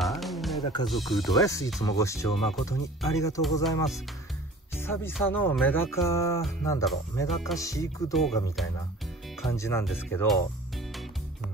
はいメダ家族ド S いつもご視聴誠にありがとうございます。久々のメダカなんだろうメダカ飼育動画みたいな感じなんですけど、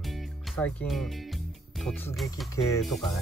うん、最近突撃系とかね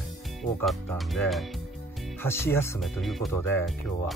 多かったんで箸休めということで今日は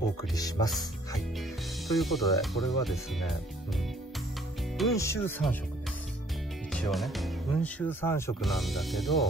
お送りします。はい。ということでこれはですね、うん、温州三色です。一応ね温州三色なんだけど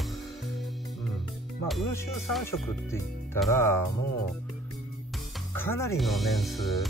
まあ温州三色って言ったらもうかなりの年数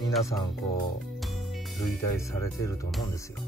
皆さんこう類題されてると思うんですよ。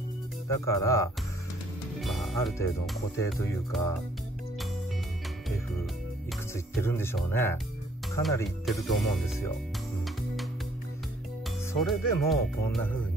だからまあある程度固定というか F いくついってるんでしょうね。かなりいってると思うんですよ、うん、それでもこんな風に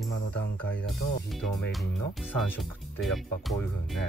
今の段階だと非透明林の3色ってやっぱこういう風にね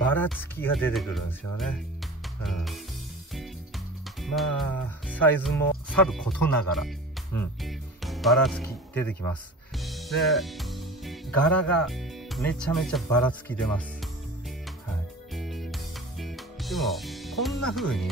ばらつきが出てくるんですよね。うん。まあサイズもさることながら。うん。ばらつき出てきます。で柄がめちゃめちゃばらつき出ます。はい。でもこんな風に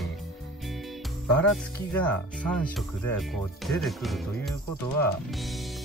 ばらつきが3色でこう出てくるということは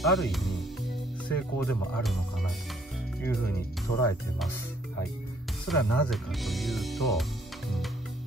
ある意味成功でもあるのかなというふうに捉えてます。はい、それはなぜかというと、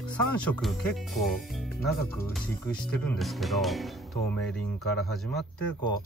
うん、3色結構長く飼育してるんですけど透明林から始まってこ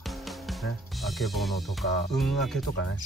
うねあけぼのとか運明けとかね、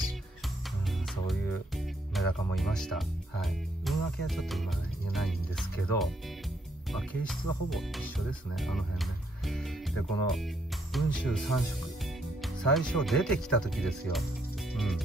うん、そういうメダカもいました。はい、運明けはちょっと今ね言えないんですけど、まあ、形質はほぼ一緒ですねあの辺ね。でこの雲州3色最初出てきた時ですよ。うん。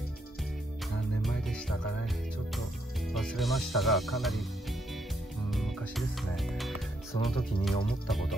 何年前でしたかね。ちょっと忘れましたがかなり、うん、昔ですね。その時に思ったこと。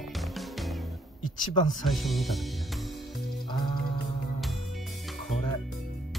一番最初に見た時ね。あーこれ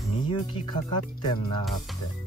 みゆきかかってんなって。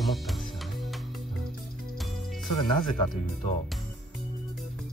思ったんですそれなぜかというと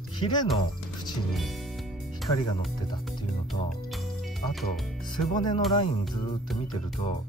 ヒレの縁に光が乗ってたっていうのとあと背骨のラインずっと見てると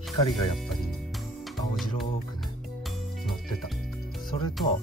光がやっぱり青白く乗ってた。それと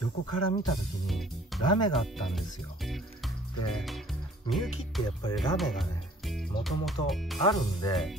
横から見た時にラメがあったんですよ。でみゆきってやっぱりラメがねもともとあるんで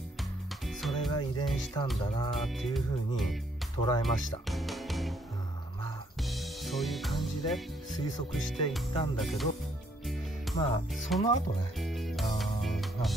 それが遺伝したんだなっていう風に捉えました。あまあそういう感じで推測していったんだけどまあその後ねあなんだ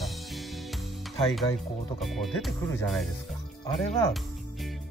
対外光とかこう出てくるじゃないですか。あれは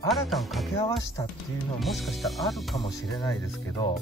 新たに掛け合わせたっていうのはもしかしたらあるかもしれないですけど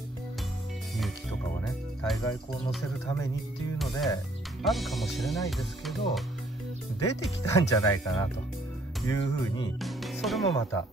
勇気とかをね対外光を乗せるためにっていうのであるかもしれないですけど出てきたんじゃないかなというふうにそれもまた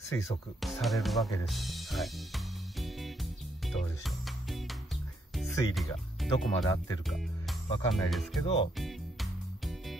推測されるわけです。はい。どうでしょう。推理がどこまで合ってるかわかんないですけど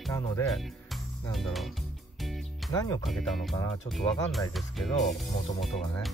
なのでなんだろう。何をかけたのかな？ちょっとわかんないですけどもともとがね。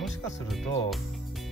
もしかすると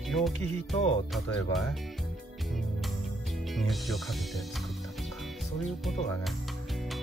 容器費と例えばねうん入気をかけて作ったとかそういうことがね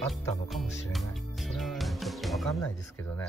あったのかもしれない。それはねちょっとわかんないですけどね、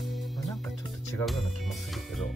うんまあ、なんかちょっと違うような気もするけど。はい。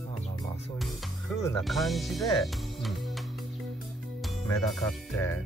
まあまあまあそういう風な感じで、うん、メダカって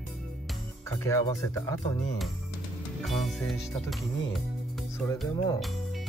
掛け合わせた後に完成した時にそれでも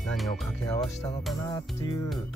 何を掛け合わせたのかなっていう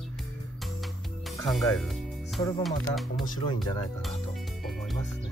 考える。それもまた面白いんじゃないかなと思いますね、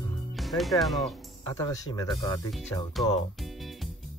うん、大体あの新しいメダカができちゃうと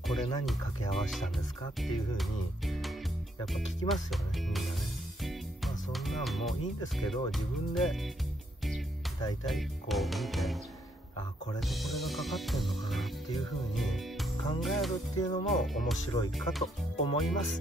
これ何掛け合わせたんですかっていう風にやっぱ聞きますよねみんなね。まあそんなんもいいんですけど自分で大体こう見てあこれとこれがかかってんのかなっていう風に考えるっていうのも面白いかと思います。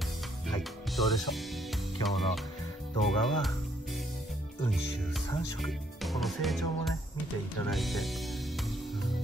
はいどうでしょう？今日の動画は雲州3色この成長もね見ていただいて、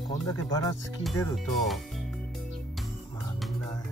うん、こんだけばらつき出るとまあみんな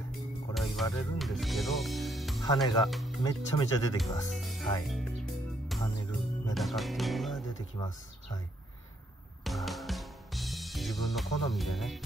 これは言われるんですけど羽がめっちゃめちゃ出てきます。はい。跳ねるメダカっていうのが出てきます。はい、好みでね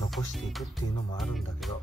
残していくっていうのもあるんだけど、ま、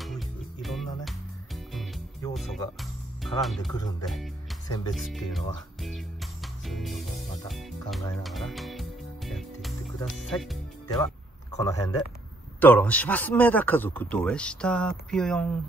そういういろんなね、うん、要素が絡んでくるんで選別っていうのはそういうのもまた考えながらやっていってください。ではこの辺で。ドローンしますメダ家族どうでした？ぴよよン。